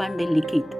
देशपांडे लिखित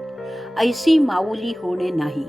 ऐसी माऊली होणे नाही.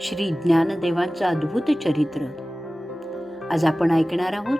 श्री ज्ञानदेवांचं अद्भुत चरित्र. आज आपण ऐकणार आहोत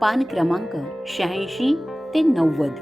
पान क्रमांक शहाऐंशी ते नव्वद.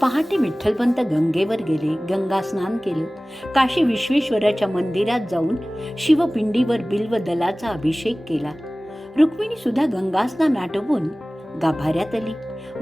पहाटे विठ्ठलपंत गंगेवर गेले गंगा स्नान केलं. काशी विश्वेश्वराच्या मंदिरात जाऊन शिवपिंडीवर बिल्व दलाचा अभिषेक केला. रुक्मिणी सुद्धा गंगास्नान आटोपून गाभाऱ्यात आली.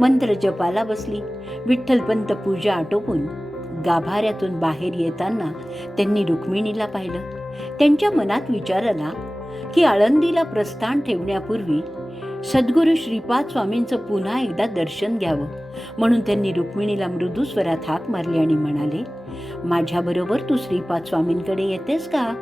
मंत्र जपाला बसली. विठ्ठलपंत पूजा आटोपून गाभाऱ्यातून बाहेर येताना त्यांनी रुक्मिणीला पाहिलं. त्यांच्या मनात विचार आला की आळंदीला प्रस्थान ठेवण्यापूर्वी सद्गुरू श्रीपाद स्वामींचं पुन्हा एकदा दर्शन घ्यावं. म्हणून त्यांनी रुक्मिणीला मृदू स्वरात हाक मारली आणि म्हणाले माझ्याबरोबर तू श्रीपाद स्वामींकडे येतेस का?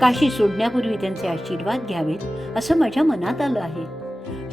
काशी सोडण्यापूर्वी त्यांचे आशीर्वाद घ्यावेत असं माझ्या मनात आलं आहे.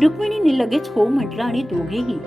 रुक्मिणीने लगेच हो म्हटलं आणि दोघेही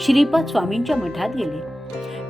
श्रीपाद स्वामींच्या मठात गेले.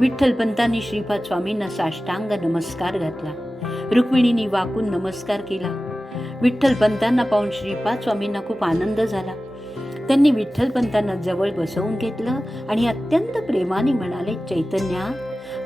विठ्ठलपंतांनी श्रीपाद स्वामींना साष्टांग नमस्कार घातला. रुक्मिणीनी वाकून नमस्कार केला. विठ्ठलपंतांना पाहून श्रीपाद स्वामींना खूप आनंद झाला. त्यांनी विठ्ठलपंतांना जवळ बसवून घेतलं आणि अत्यंत प्रेमाने म्हणाले चैतन्या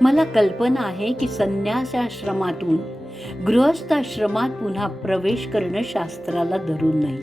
मला कल्पना आहे की संन्यासाश्रमातून गृहस्थाश्रमात पुन्हा प्रवेश करणं शास्त्राला धरून नाही.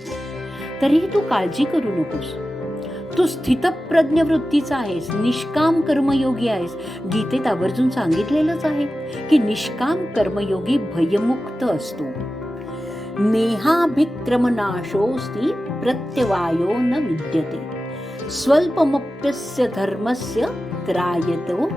तरीही तू काळजी करू नकोस. तू स्थितप्रज्ञ वृत्तीचा आहेस निष्काम कर्मयोगी आहेस. गीतेत आवर्जून सांगितलेलंच आहे की निष्काम कर्मयोगी भयमुक्त असतो. नेहाभिक्रमनाशोस्ति प्रत्यवायो न विद्यते. स्वल्पमप्यस्य धर्मस्य त्रायतो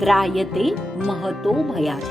त्रायते महतो भयात.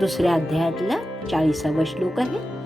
दुसऱ्या अध्यायातला चाळीसावा श्लोक आहे.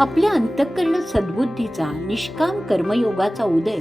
आपल्या अंतःकरणात सद्बुद्धीचा निष्काम कर्मयोगाचा उदय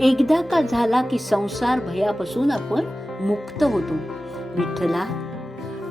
एकदा का झाला की संसार भयापासून आपण मुक्त होतो? विठ्ठला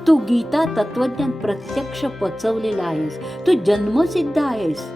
तू गीता तत्वज्ञान प्रत्यक्ष पचवलेला आहेस. तू जन्मसिद्ध आहेस.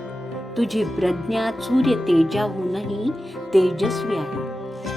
तुझी प्रज्ञा सूर्य तेजाहूनही तेजस्वी आहे.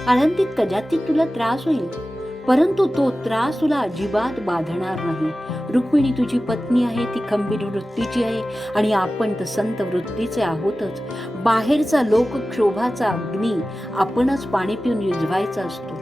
आनंदित कदाचित तुला त्रास होईल. परंतु तो त्रास तुला अजिबात बाधणार नाही. रुक्मिणी तुझी पत्नी आहे ती खंबीर वृत्तीची आहे आणि आपण तर संत वृत्तीचे आहोतच. बाहेरचा लोकक्षोभाचा अग्नी आपणच पाणी पिऊन युजवायचा असतो.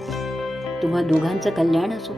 तुम्हा दोघांचं कल्याण असो.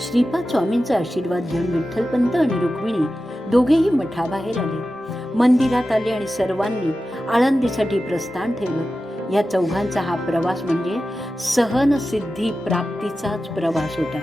श्रीपाद स्वामींचा आशीर्वाद घेऊन विठ्ठलपंत आणि रुक्मिणी दोघेही मठाबाहेर आले. मंदिरात आले आणि सर्वांनी आळंदीसाठी प्रस्थान ठेवलं. या चौघांचा हा प्रवास म्हणजे सहन सिद्धी प्राप्तीचाच प्रवास होता.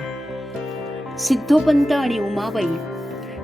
सिद्धोपंत आणि उमाबाई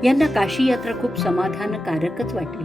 यांना काशी यात्रा खूप समाधानकारकच वाटली.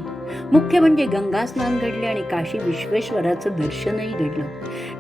मुख्य म्हणजे गंगा स्नान घडले आणि काशी विश्वेश्वराचं दर्शनही घडलं.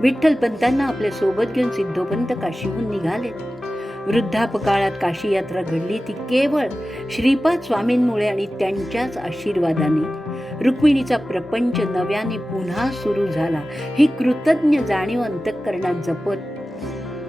विठ्ठलपंतांना आपल्यासोबत घेऊन सिद्धोपंत काशीहून निघालेत वृद्धापकाळात काशी यात्रा घडली ती केवळ श्रीपाद स्वामींमुळे आणि त्यांच्याच आशीर्वादाने. रुक्मिणीचा प्रपंच नव्याने पुन्हा सुरू झाला. ही कृतज्ञ जाणीव अंतःकरणात जपत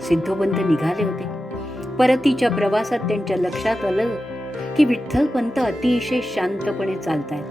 सिद्धोपंत निघाले होते. परतीच्या प्रवासात त्यांच्या लक्षात आलं की विठ्ठलपंत अतिशय शांतपणे चालतायत.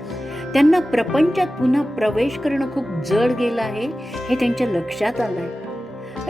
त्यांना प्रपंचात पुन्हा प्रवेश करणं खूप जड गेलं आहे हे त्यांच्या लक्षात आलंय.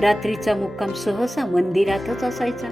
रात्रीचा मुक्काम सहसा मंदिरातच असायचा.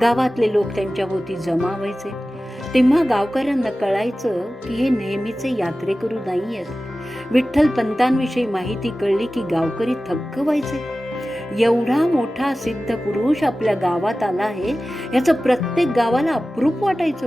गावातले लोक त्यांच्या भोवती जमा व्हायचे. तेव्हा गावकऱ्यांना कळायचं की हे नेहमीचे यात्रेकरू नाही आहेत विठ्ठल पंतांविषयी माहिती कळली की गावकरी थक्क व्हायचे. एवढा मोठा सिद्ध पुरुष आपल्या गावात आला आहे याचं प्रत्येक गावाला अप्रूप वाटायचं.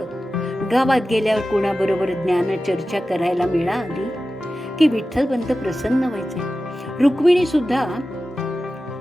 गावात गेल्यावर कोणाबरोबर ज्ञान चर्चा करायला मिळाली? की विठ्ठलपंत प्रसन्न व्हायचे? रुक्मिणी सुद्धा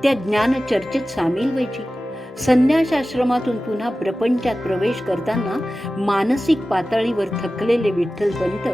त्या ज्ञान चर्चेत सामील व्हायची. संन्यासाश्रमातून पुन्हा प्रपंचात प्रवेश करताना मानसिक पातळीवर थकलेले विठ्ठलपंत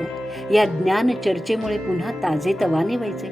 या ज्ञान चर्चेमुळे पुन्हा ताजेतवाने व्हायचे.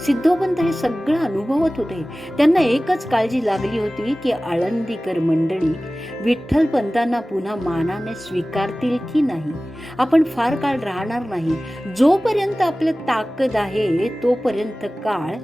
सिद्धोपंत हे सगळं अनुभवत होते. त्यांना एकच काळजी लागली होती की आळंदीकर मंडळी विठ्ठल पंतांना पुन्हा मानाने स्वीकारतील की नाही? आपण फार काळ राहणार नाही. जोपर्यंत आपलं ताकद आहे तोपर्यंत काळ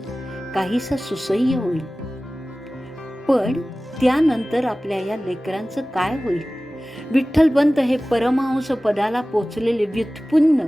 काहीसा सुसह्य होईल. पण त्यानंतर आपल्या या लेकरांचं काय होईल? विठ्ठलपंत हे परमहंस पदाला पोचलेले व्युत्पुन्न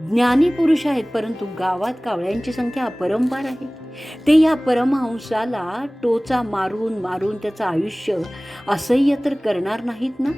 ज्ञानी पुरुष आहेत परंतु गावात कावळ्यांची संख्या अपरंपार आहे. ते या परमहंसाला टोचा मारून मारून त्याचं आयुष्य असह्य तर करणार नाहीत ना?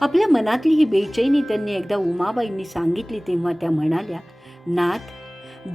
आपल्या मनातली ही बेचैनी त्यांनी एकदा उमाबाईंनी सांगितली तेव्हा त्या म्हणाल्या नाथ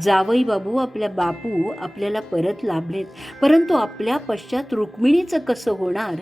जावई बाबू आपल्या बापू आपल्याला परत लाभलेत. परंतु आपल्या पश्चात रुक्मिणीचं कसं होणार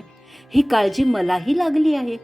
ही काळजी मलाही लागली आहे.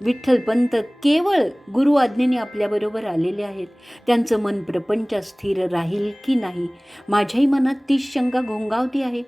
विठ्ठलपंत केवळ गुरु आज्ञेने आपल्याबरोबर आलेले आहेत. त्यांचं मन प्रपंच स्थिर राहील की नाही माझ्याही मनात तीच शंका घोंगावती आहे.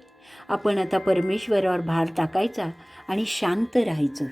आपण आता परमेश्वरावर भार टाकायचा आणि शांत राहायचं.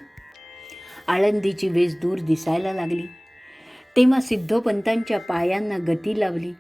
आळंदीची वेस दूर दिसायला लागली. तेव्हा सिद्धोपंतांच्या पायांना गती लावली.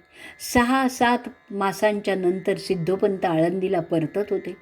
सहा सात मासांच्या नंतर सिद्धोपंत आळंदीला परतत होते.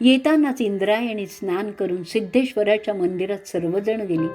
येतानाच इंद्रायणी स्नान करून सिद्धेश्वराच्या मंदिरात सर्वजण गेली.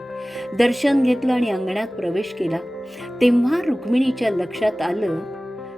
दर्शन घेतलं आणि अंगणात प्रवेश केला. तेव्हा रुक्मिणीच्या लक्षात आलं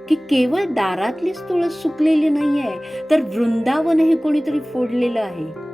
की केवळ दारातलीच तुळस सुकलेली नाही आहे तर वृंदावनही कोणीतरी फोडलेलं आहे.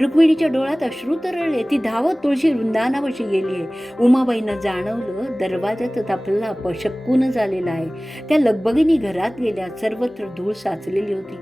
रुक्मिणीच्या डोळ्यात अश्रू तरळले. ती धावत तुळशी वृंदावनापाशी गेली आहे. उमाबाईनं जाणवलं दरवाजात आपल्याला पशक्कून झालेला आहे. त्या लगबगीने घरात गेल्या सर्वत्र धूळ साचलेली होती.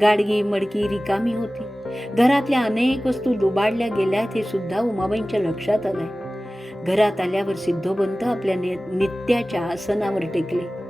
गाडगी मडकी रिकामी होती. घरातल्या अनेक वस्तू दुबाडल्या गेल्या हे सुद्धा उमाबाईंच्या लक्षात आलंय. घरात आल्यावर सिद्धोबंत आपल्या नित्याच्या आसनावर टेकले.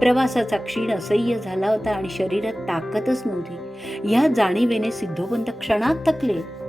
प्रवासाचा क्षीण असह्य झाला होता आणि शरीरात ताकदच नव्हती. ह्या जाणीवेने सिद्धोबंत क्षणात थकले.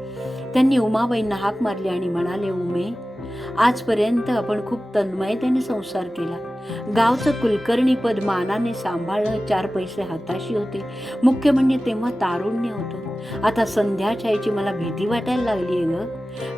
त्यांनी उमाबाईंना हाक मारली आणि म्हणाले उमे आजपर्यंत आपण खूप तन्मयतेने संसार केला. गावचं कुलकर्णी पद मानाने सांभाळलं चार पैसे हाताशी होते. मुख्य म्हणजे तेव्हा तारुण्य होतं. आता संध्या मला भीती वाटायला लागली आहे ग.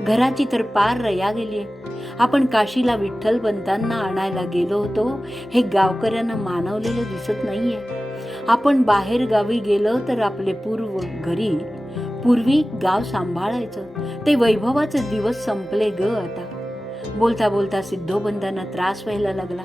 घराची तर पार रया गेली आहे. आपण काशीला विठ्ठल पंतांना आणायला गेलो होतो. हे गावकऱ्यांना मानवलेलं दिसत नाहीये. आपण बाहेर गावी गेलो तर आपले पूर्व घरी पूर्वी गाव सांभाळायचं. ते वैभवाचे दिवस संपले ग आता. बोलता बोलता सिद्धोबंतांना त्रास व्हायला लागला.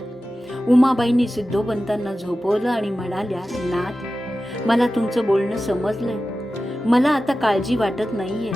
उमाबाईंनी सिद्धोबंतांना झोपवलं आणि म्हणाल्या नाथ मला तुमचं बोलणं समजलंय. मला आता काळजी वाटत नाहीये.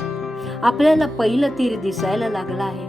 आपल्याला पहिलं तीर दिसायला लागलं आहे.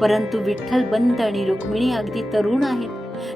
परंतु विठ्ठलबंत आणि रुक्मिणी अगदी तरुण आहेत.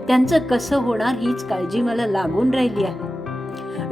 त्यांचं कसं होणार हीच काळजी मला लागून राहिली आहे.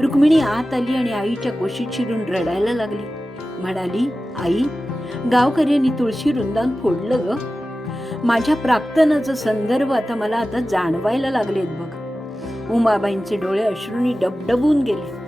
रुक्मिणी आत आली आणि आईच्या कोशीत शिरून रडायला लागली. म्हणाली आई गावकऱ्यांनी तुळशी वृंदावन फोडलं ग. माझ्या प्राक्तनाचा संदर्भ आता मला आता जाणवायला लागलेत बघ. उमाबाईंचे डोळे अश्रूंनी डबडबून गेले.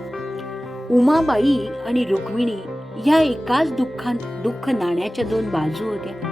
उमाबाई आणि रुक्मिणी या एकाच दुःखान दुःख नाण्याच्या दोन बाजू होत्या.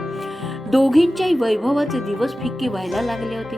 दोघींच्याही वैभवाचे दिवस फिक्के व्हायला लागले होते.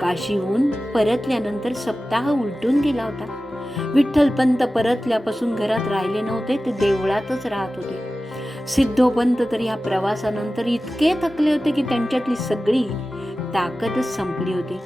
काशीहून परतल्यानंतर सप्ताह उलटून गेला होता. विठ्ठलपंत परतल्यापासून घरात राहिले नव्हते ते देवळातच राहत होते. सिद्धोपंत तर या प्रवासानंतर इतके थकले होते की त्यांच्यातली सगळी ताकदच संपली होती.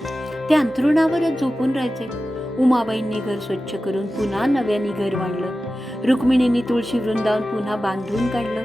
ते अंथरुणावरच झोपून राहायचे. उमाबाईंनी घर स्वच्छ करून पुन्हा नव्याने घर बांधलं. रुक्मिणींनी तुळशी वृंदावन पुन्हा बांधून काढलं.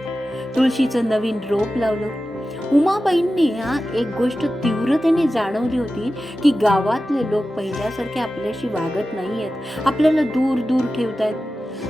तुळशीचं नवीन रोप लावलं. उमाबाईंनी हा एक गोष्ट तीव्रतेने जाणवली होती की गावातले लोक पहिल्यासारखे आपल्याशी वागत नाही आहेत आपल्याला दूर दूर ठेवतायत.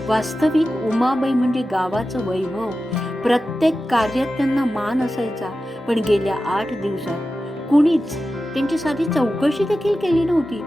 वास्तविक उमाबाई म्हणजे गावाचं वैभव. प्रत्येक कार्यात त्यांना मान असायचा पण गेल्या आठ दिवसात कुणीच त्यांची साधी चौकशी देखील केली नव्हती.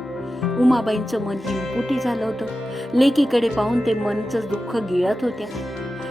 उमाबाईंचं मन हिमपुटी झालं होतं. लेकीकडे पाहून ते मनचं दुःख गिळत होत्या.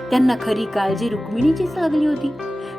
त्यांना खरी काळजी रुक्मिणीचीच लागली होती.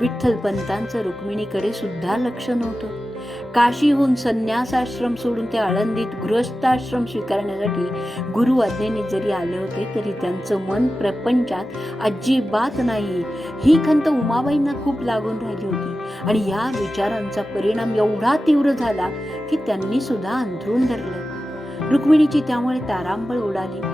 विठ्ठलपंतांचं रुक्मिणीकडे सुद्धा लक्ष नव्हतं. काशीहून संन्यासाश्रम सोडून ते आळंदीत गृहस्थाश्रम स्वीकारण्यासाठी गुरु आज्ञेने जरी आले होते तरी त्यांचं मन प्रपंचात अजिबात नाही. ही खंत उमाबाईंना खूप लागून राहिली होती. आणि या विचारांचा परिणाम एवढा तीव्र झाला की त्यांनी सुद्धा अंथरून धरलं. रुक्मिणीची त्यामुळे तारांबळ उडाली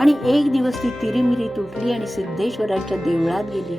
आणि एक दिवस ती तिरीमिरी तुटली आणि सिद्धेश्वराच्या देवळात गेली.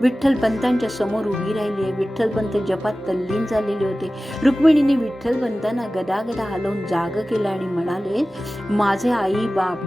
विठ्ठलपंतांच्या समोर उभी राहिली आहे. विठ्ठलपंत जपात तल्लीन झालेले होते. रुक्मिणीने विठ्ठलपंतांना गदागदा हलवून जाग केला आणि म्हणाले माझे आई बाप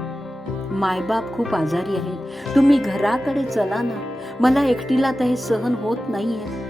मायबाप खूप आजारी आहेत. तुम्ही घराकडे चला ना. मला एकटीला तर हे सहन होत नाही आहे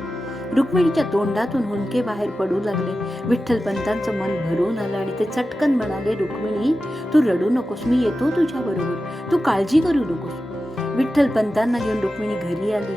रुक्मिणीच्या तोंडातून हुंके बाहेर पडू लागले. विठ्ठलपंतांचं मन भरून आलं आणि ते चटकन म्हणाले रुक्मिणी तू रडू नकोस. मी येतो तुझ्याबरोबर तू काळजी करू नकोस. विठ्ठलपंतांना घेऊन रुक्मिणी घरी आली.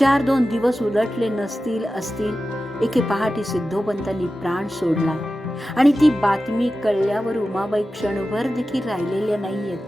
चार दोन दिवस उलटले नसतील असतील. एके पहाटे सिद्धोपंतांनी प्राण सोडला. आणि ती बातमी कळल्यावर उमाबाई क्षणभर देखील राहिलेल्या नाहीयेत.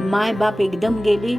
माय बाप एकदम गेले.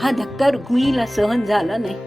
हा धक्का रुक्मिणीला सहन झाला नाही.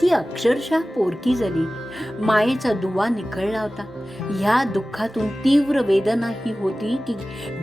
ती अक्षरशः पोरकी झाली. मायेचा दुवा निखळला होता. ह्या दुःखातून तीव्र वेदना ही होती की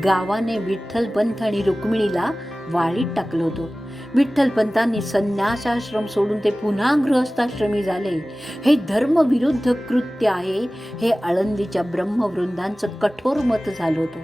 गावाने विठ्ठलपंत आणि रुक्मिणीला वाळीत टाकलं होतं. विठ्ठलपंतांनी संन्यासाश्रम सोडून ते पुन्हा गृहस्थाश्रमी झाले. हे धर्मविरुद्ध कृत्य आहे हे आळंदीच्या ब्रह्मवृंदांचं कठोर मत झालं होतं.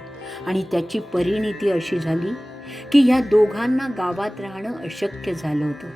आणि त्याची परिणिती अशी झाली की ह्या दोघांना गावात राहणं अशक्य झालं होतं.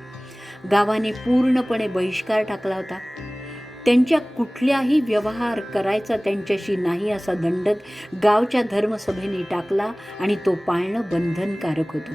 गावाने पूर्णपणे बहिष्कार टाकला होता. त्यांच्या कुठल्याही व्यवहार करायचा त्यांच्याशी नाही असा दंडक गावच्या धर्मसभेने टाकला आणि तो पाळणं बंधनकारक होतं.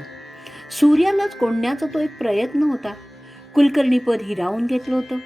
सूर्यालाच कोंडण्याचा तो एक प्रयत्न होता. कुलकर्णीपद हिरावून घेतलं होतं.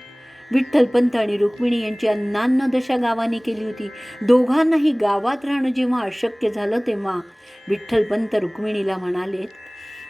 विठ्ठलपंत आणि रुक्मिणी यांची अन्नान्न दशा गावाने केली होती. दोघांनाही गावात राहणं जेव्हा अशक्य झालं तेव्हा विठ्ठलपंत रुक्मिणीला म्हणाले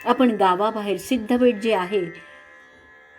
आपण गावाबाहेर सिद्धपेठ जे आहे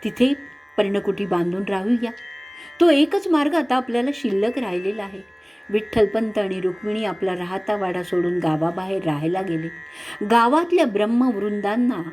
तिथे पर्णकुटी बांधून राहूया. तो एकच मार्ग आता आपल्याला शिल्लक राहिलेला आहे. विठ्ठलपंत आणि रुक्मिणी आपला राहता वाडा सोडून गावाबाहेर राहायला गेले. गावातल्या ब्रह्मवृंदांना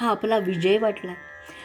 हा आपला विजय वाटला.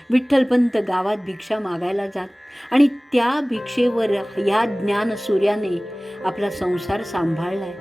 विठ्ठलपंत गावात भिक्षा मागायला जात आणि त्या भिक्षेवर या ज्ञान सूर्याने आपला संसार सांभाळलाय.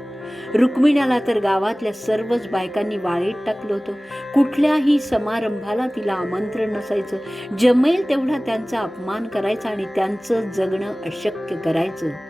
रुक्मिण्याला तर गावातल्या सर्वच बायकांनी वाळीत टाकलं होतं. कुठल्याही समारंभाला तिला आमंत्रण नसायचं. जमेल तेवढा त्यांचा अपमान करायचा आणि त्यांचं जगणं अशक्य करायचं.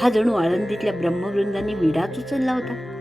हा जणू आळंदीतल्या ब्रह्मवृंदांनी विडाच उचलला होता.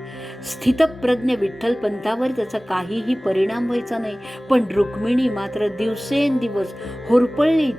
स्थितप्रज्ञ विठ्ठलपंतावर त्याचा काहीही परिणाम व्हायचा नाही पण रुक्मिणी मात्र दिवसेंदिवस होरपळली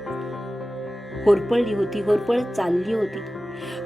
होरपळली होती होरपळत चालली होती.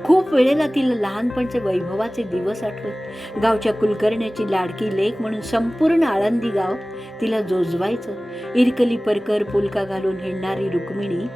खूप वेळेला तिला लहानपणचे वैभवाचे दिवस आठवत. गावच्या कुलकर्ण्याची लाडकी लेख म्हणून संपूर्ण आळंदी गाव तिला जोजवायचं. इरकली परकर पुलका घालून हिंडणारी रुक्मिणी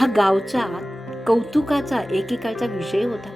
हा गावचा कौतुकाचा एकेकाचा विषय होता.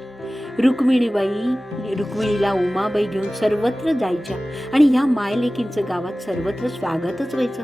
रुक्मिणीबाई रुक्मिणीला उमाबाई घेऊन सर्वत्र जायच्या आणि ह्या मायलेकींचं गावात सर्वत्र स्वागतच व्हायचं.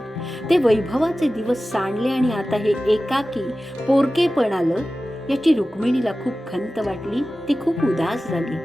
ते वैभवाचे दिवस सांडले आणि आता हे एकाकी पोरकेपण आलं याची रुक्मिणीला खूप खंत वाटली ती खूप उदास झाली.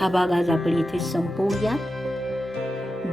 हा भाग आज आपण इथे संपवूया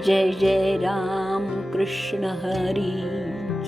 जय जय राम कृष्ण हरी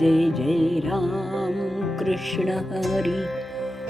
जय जय राम कृष्ण हरी.